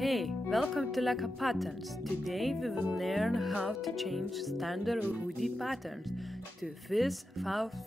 Hey, welcome to LEKA Patterns. Today we will learn how to change standard hoodie patterns to this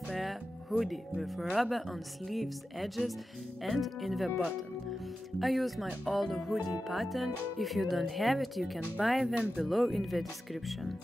fair hoodie with rubber on sleeves, edges and in the bottom. I use my old hoodie pattern. If you don't have it, you can buy them below in the description.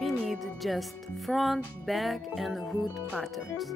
We need just front, back and hood patterns.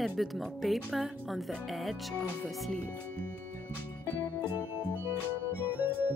A bit more paper on the edge of the sleeve.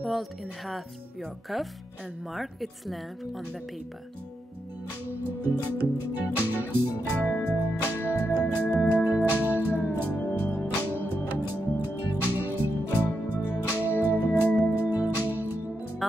Fold in half your cuff and mark its length on the paper.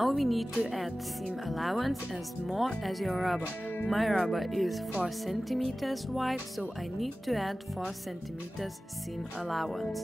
Now we need to add seam allowance as more as your rubber. My rubber is 4 centimeters wide, so I need to add 4 centimeters seam allowance.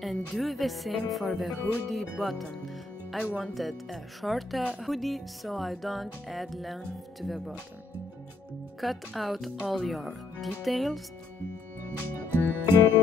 And do the same for the hoodie button. I wanted a shorter hoodie, so I don't add length to the bottom. Cut out all your details and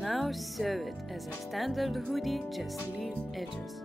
now sew it as a standard hoodie, just leave edges.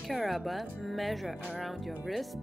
Take a rubber, measure around your wrist,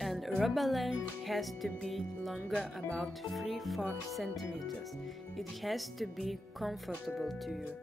and rubber length has to be longer about 3-4 centimeters. It has to be comfortable to you.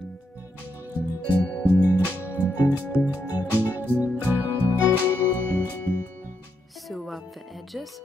Sew up the edges.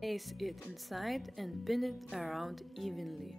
Place it inside and pin it around evenly.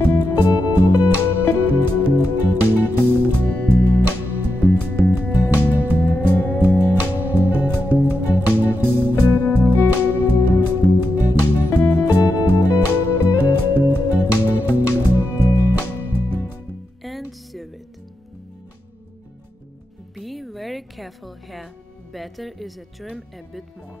Here, better is to trim a bit more.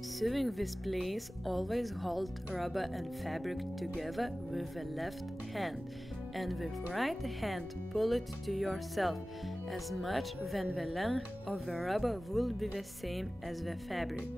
Sewing this place, always hold rubber and fabric together with the left hand and with right hand pull it to yourself as much then the length of the rubber will be the same as the fabric.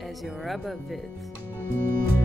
As your rubber width.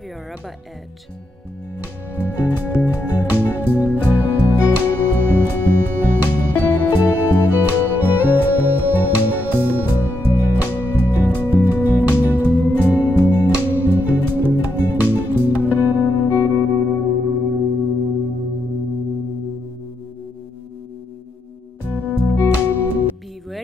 Your rubber edge.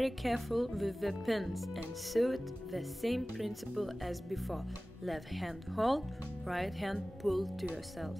Very careful with the pins and sew it the same principle as before. Left hand hold, right hand pull to yourself.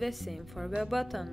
The same for the button.